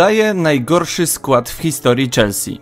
Podaję najgorszy skład w historii Chelsea.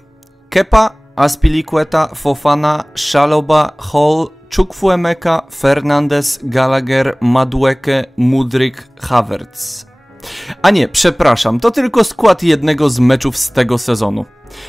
Kepa, Aspilicueta, Fofana, Szaloba, Hall, Chukwuemeka, Fernandez, Gallagher, Madueke, Mudryk, Havertz. A nie, przepraszam, to tylko skład jednego z meczów z tego sezonu.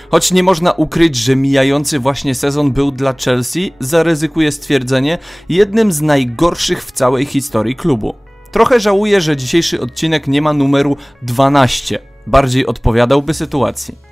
Choć nie można ukryć, że mijający właśnie sezon był dla Chelsea, zaryzykuję stwierdzenie, jednym z najgorszych w całej historii klubu. Trochę żałuję, że dzisiejszy odcinek nie ma numeru 12. Bardziej odpowiadałby sytuacji.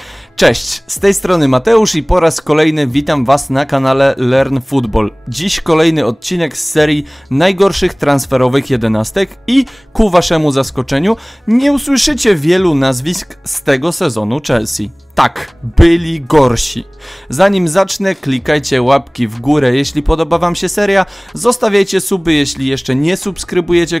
Cześć, z tej strony Mateusz i po raz kolejny witam Was na kanale Learn Football. Dziś kolejny odcinek z serii najgorszych transferowych jedenastek i ku Waszemu zaskoczeniu nie usłyszycie wielu nazwisk z tego sezonu Chelsea. Tak, byli gorsi. Zanim zacznę, klikajcie łapki w górę, jeśli podoba Wam się seria, zostawiajcie suby, jeśli jeszcze nie subskrybujecie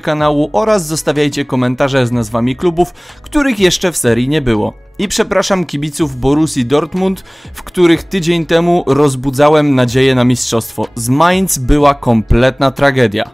kanału oraz zostawiajcie komentarze z nazwami klubów, których jeszcze w serii nie było. I przepraszam kibiców Borussii Dortmund, w których tydzień temu rozbudzałem nadzieję na mistrzostwo. Z Mainz była kompletna tragedia.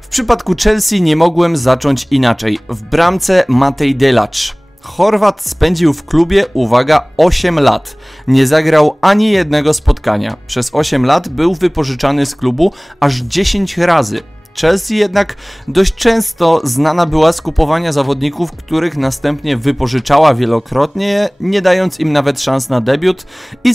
W przypadku Chelsea nie mogłem zacząć inaczej. W bramce Matej Delacz. Chorwat spędził w klubie, uwaga, 8 lat. Nie zagrał ani jednego spotkania. Przez 8 lat był wypożyczany z klubu aż 10 razy. Chelsea jednak dość często znana była z kupowania zawodników, których następnie wypożyczała wielokrotnie, nie dając im nawet szans na debiut i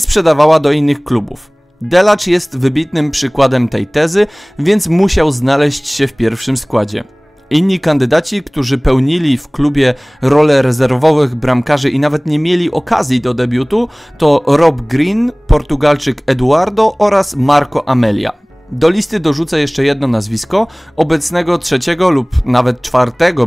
sprzedawała do innych klubów. Delacz jest wybitnym przykładem tej tezy, więc musiał znaleźć się w pierwszym składzie. Inni kandydaci, którzy pełnili w klubie rolę rezerwowych bramkarzy i nawet nie mieli okazji do debiutu, to Rob Green, Portugalczyk Eduardo oraz Marco Amelia. Do listy dorzucę jeszcze jedno nazwisko, obecnego trzeciego lub nawet czwartego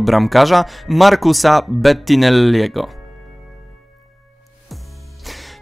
bramkarza Marcusa Bettinelliego.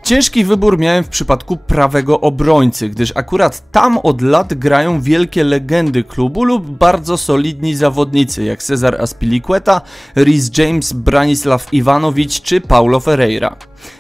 Ciężki wybór miałem w przypadku prawego obrońcy, gdyż akurat tam od lat grają wielkie legendy klubu lub bardzo solidni zawodnicy, jak Cezar Aspilicueta, Rhys James, Branisław Iwanowicz czy Paulo Ferreira.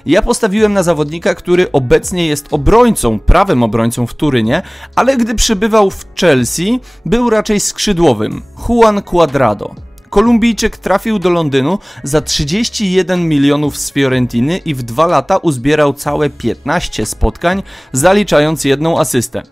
Ja postawiłem na zawodnika, który obecnie jest obrońcą, prawym obrońcą w Turynie, ale gdy przybywał w Chelsea, był raczej skrzydłowym, Juan Cuadrado. Kolumbijczyk trafił do Londynu za 31 milionów z Fiorentiny i w dwa lata uzbierał całe 15 spotkań, zaliczając jedną asystę.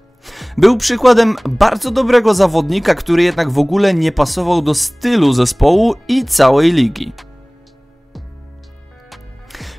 Był przykładem bardzo dobrego zawodnika, który jednak w ogóle nie pasował do stylu zespołu i całej ligi.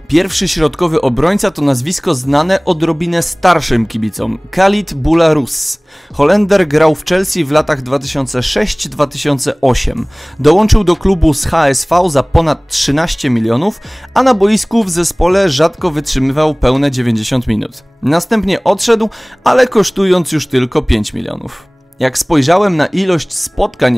Pierwszy środkowy obrońca to nazwisko znane odrobinę starszym kibicom, Khalid Boularus. Holender grał w Chelsea w latach 2006-2008. Dołączył do klubu z HSV za ponad 13 milionów, a na boisku w zespole rzadko wytrzymywał pełne 90 minut. Następnie odszedł, ale kosztując już tylko 5 milionów. Jak spojrzałem na ilość spotkań,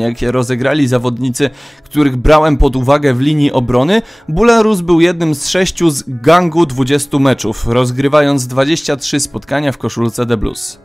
jakie rozegrali zawodnicy, których brałem pod uwagę w linii obrony, Bularus był jednym z sześciu z gangu 20 meczów, rozgrywając 23 spotkania w koszulce The Blues.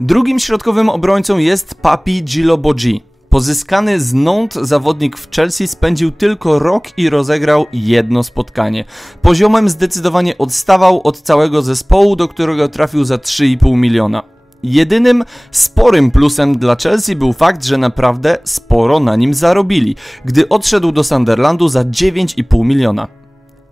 Drugim środkowym obrońcą jest Papi Gilobogi. Pozyskany z Nantes zawodnik w Chelsea spędził tylko rok i rozegrał jedno spotkanie. Poziomem zdecydowanie odstawał od całego zespołu, do którego trafił za 3,5 miliona. Jedynym sporym plusem dla Chelsea był fakt, że naprawdę sporo na nim zarobili, gdy odszedł do Sunderlandu za 9,5 miliona.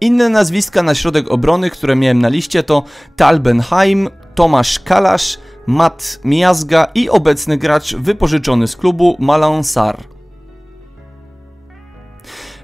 Inne nazwiska na środek obrony, które miałem na liście to Tal Benheim, Tomasz Kalasz, Matt Miazga i obecny gracz wypożyczony z klubu Malan Sar.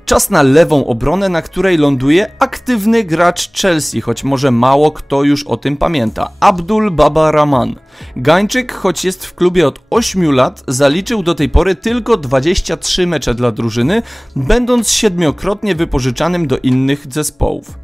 Czas na lewą obronę, na której ląduje aktywny gracz Chelsea, choć może mało kto już o tym pamięta. Abdul Baba Rahman. Gańczyk, choć jest w klubie od 8 lat, zaliczył do tej pory tylko 23 mecze dla drużyny, będąc siedmiokrotnie wypożyczanym do innych zespołów.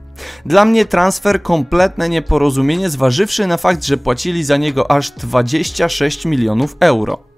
Dla mnie transfer kompletne nieporozumienie, zważywszy na fakt, że płacili za niego aż 26 milionów euro.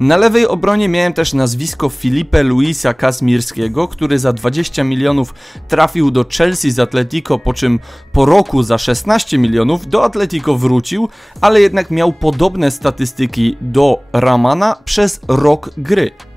Na lewej obronie miałem też nazwisko Filipe Luisa Kazmirskiego, który za 20 milionów trafił do Chelsea z Atletico, po czym po roku za 16 milionów do Atletico wrócił, ale jednak miał podobne statystyki do Ramana przez rok gry.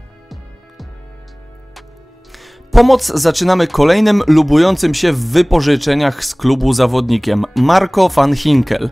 Pomoc zaczynamy kolejnym lubującym się w wypożyczeniach z klubu zawodnikiem Marco van Hinkel.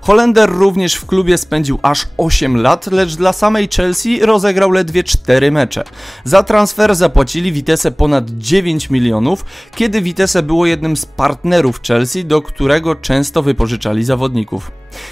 Holender również w klubie spędził aż 8 lat, lecz dla samej Chelsea rozegrał ledwie 4 mecze. Za transfer zapłacili Vitesse ponad 9 milionów, kiedy Vitesse było jednym z partnerów Chelsea, do którego często wypożyczali zawodników.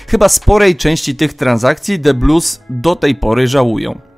Chyba sporej części tych transakcji The Blues do tej pory żałują.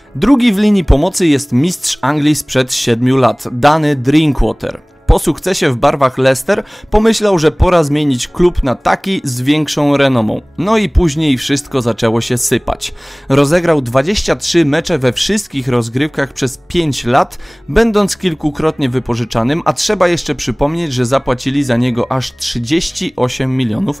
Drugi w linii pomocy jest mistrz Anglii sprzed 7 lat, Dany Drinkwater. Po sukcesie w barwach Leicester pomyślał, że pora zmienić klub na taki z większą renomą. No i później wszystko zaczęło się sypać. Rozegrał 23 mecze we wszystkich rozgrywkach przez 5 lat, będąc kilkukrotnie wypożyczanym, a trzeba jeszcze przypomnieć, że zapłacili za niego aż 38 milionów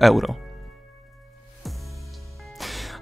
euro.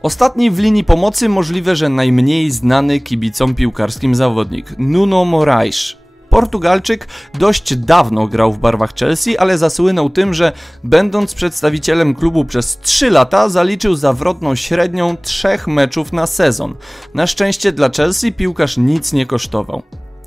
Ostatni w linii pomocy możliwe, że najmniej znany kibicom piłkarskim zawodnik Nuno Moraes. Portugalczyk dość dawno grał w barwach Chelsea, ale zasłynął tym, że będąc przedstawicielem klubu przez 3 lata zaliczył zawrotną średnią 3 meczów na sezon. Na szczęście dla Chelsea piłkarz nic nie kosztował.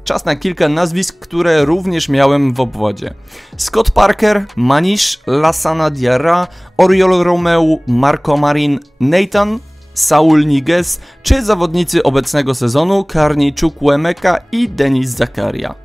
Czas na kilka nazwisk, które również miałem w obwodzie. Scott Parker, Manish, Lassana Diarra, Oriol Romeu, Marco Marin, Nathan, Saul Niguez, czy zawodnicy obecnego sezonu Karni Chukwuemeka i Denis Zakaria.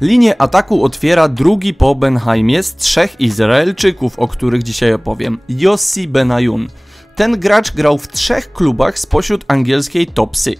Linię ataku otwiera drugi po Benheimie z trzech Izraelczyków, o których dzisiaj opowiem. Yossi Benayun. Ten gracz grał w trzech klubach spośród angielskiej top 6.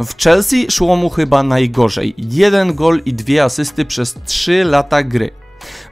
W Chelsea szło mu chyba najgorzej. Jeden gol i dwie asysty przez 3 lata gry.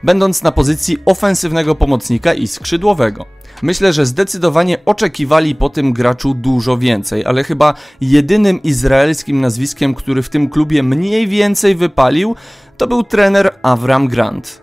Będąc na pozycji ofensywnego pomocnika i skrzydłowego. Myślę, że zdecydowanie oczekiwali po tym graczu dużo więcej, ale chyba jedynym izraelskim nazwiskiem, który w tym klubie mniej więcej wypalił, to był trener Avram Grant.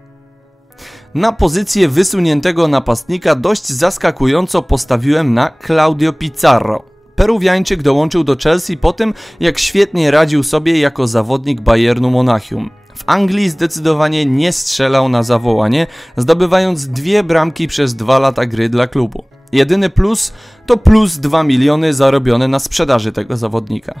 Na pozycję wysuniętego napastnika dość zaskakująco postawiłem na Claudio Pizarro. Peruwiańczyk dołączył do Chelsea po tym, jak świetnie radził sobie jako zawodnik Bayernu Monachium. W Anglii zdecydowanie nie strzelał na zawołanie, zdobywając dwie bramki przez dwa lata gry dla klubu. Jedyny plus to plus 2 miliony zarobione na sprzedaży tego zawodnika.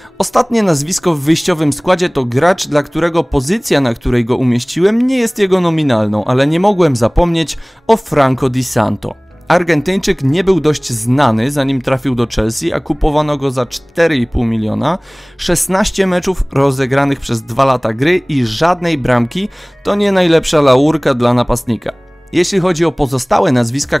Ostatnie nazwisko w wyjściowym składzie to gracz, dla którego pozycja, na której go umieściłem, nie jest jego nominalną, ale nie mogłem zapomnieć o Franco Di Santo. Argentyńczyk nie był dość znany zanim trafił do Chelsea, a kupowano go za 4,5 miliona. 16 meczów rozegranych przez 2 lata gry i żadnej bramki to nie najlepsza laurka dla napastnika. Jeśli chodzi o pozostałe nazwiska,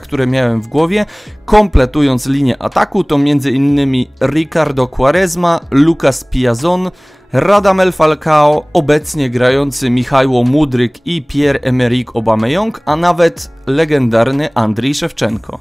które miałem w głowie, kompletując linię ataku, to m.in. Ricardo Quaresma, Lucas Piazon, Radamel Falcao, obecnie grający Michajło Mudryk i Pierre-Emerick Aubameyang, a nawet legendarny Andrii Szewczenko.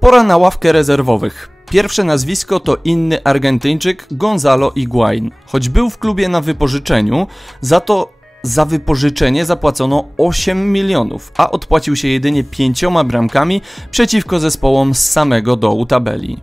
Pora na ławkę rezerwowych. Pierwsze nazwisko to inny Argentyńczyk Gonzalo Higuain. Choć był w klubie na wypożyczeniu, za to za wypożyczenie zapłacono 8 milionów, a odpłacił się jedynie pięcioma bramkami przeciwko zespołom z samego dołu tabeli.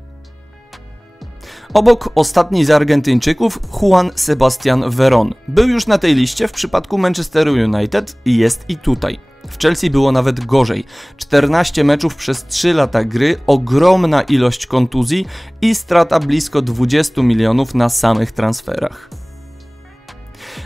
Obok ostatni z Argentyńczyków Juan Sebastian Veron. Był już na tej liście w przypadku Manchesteru United i jest i tutaj. W Chelsea było nawet gorzej. 14 meczów przez 3 lata gry, ogromna ilość kontuzji i strata blisko 20 milionów na samych transferach.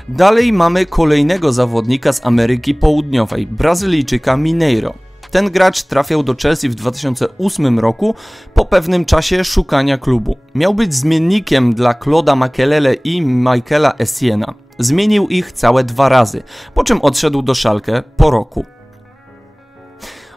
Dalej mamy kolejnego zawodnika z Ameryki Południowej, Brazylijczyka Mineiro. Ten gracz trafiał do Chelsea w 2008 roku po pewnym czasie szukania klubu. Miał być zmiennikiem dla Claude'a Makelele i Michaela Essiena. Zmienił ich całe dwa razy, po czym odszedł do Szalkę po roku.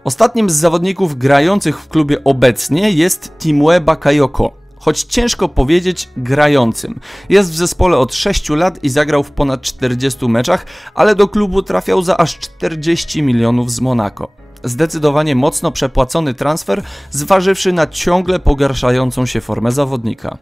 Ostatnim z zawodników grających w klubie obecnie jest Timue Bakayoko choć ciężko powiedzieć grającym. Jest w zespole od 6 lat i zagrał w ponad 40 meczach, ale do klubu trafiał za aż 40 milionów z Monako. Zdecydowanie mocno przepłacony transfer, zważywszy na ciągle pogarszającą się formę zawodnika.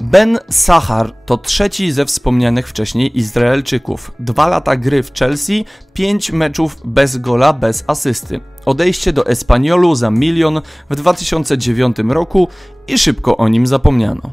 Ben Sahar to trzeci ze wspomnianych wcześniej Izraelczyków. Dwa lata gry w Chelsea, pięć meczów bez gola, bez asysty. Odejście do Espaniolu za milion w 2009 roku i szybko o nim zapomniano.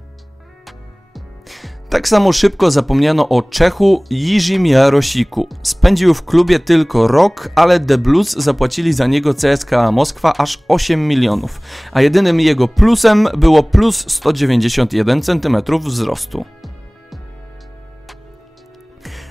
Tak samo szybko zapomniano o Czechu Jiżim Jarosiku. Spędził w klubie tylko rok, ale The Blues zapłacili za niego CSKA Moskwa aż 8 milionów, a jedynym jego plusem było plus 191 cm wzrostu.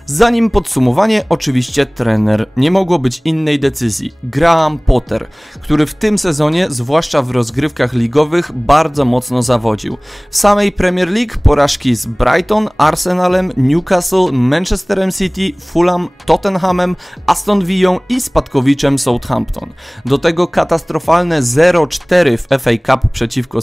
Zanim podsumowanie, oczywiście trener. Nie mogło być innej decyzji. Graham Potter, który w tym sezonie, zwłaszcza w rozgrywkach ligowych, bardzo mocno zawodził. W samej Premier League porażki z Brighton, Arsenalem, Newcastle, Manchesterem City, Fulham, Tottenhamem, Aston Villą i spadkowiczem Southampton. Do tego katastrofalne 0-4 w FA Cup przeciwko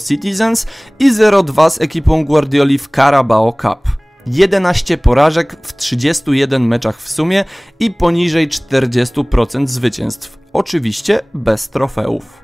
Citizens i 0-2 z ekipą Guardioli w Carabao Cup. 11 porażek w 31 meczach w sumie i poniżej 40% zwycięstw. Oczywiście bez trofeów.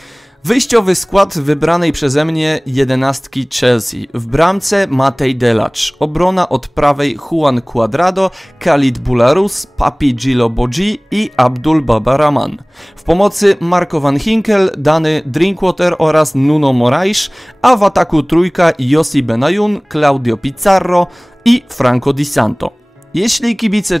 Wyjściowy skład wybranej przeze mnie jedenastki Chelsea. W bramce Matej Delacz, obrona od prawej Juan Cuadrado, Khalid Bularus, Papi Gilo Bogi i Abdul Baba Rahman. W pomocy Marco Van Hinkel, Dany Drinkwater oraz Nuno Moraes, a w ataku trójka Yossi Benayoun, Claudio Pizarro i Franco Di Santo. Jeśli kibice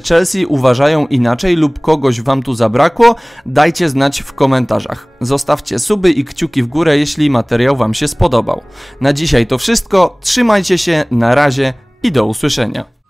Chelsea uważają inaczej lub kogoś wam tu zabrakło, dajcie znać w komentarzach. Zostawcie suby i kciuki w górę, jeśli materiał wam się spodobał. Na dzisiaj to wszystko, trzymajcie się, na razie i do usłyszenia.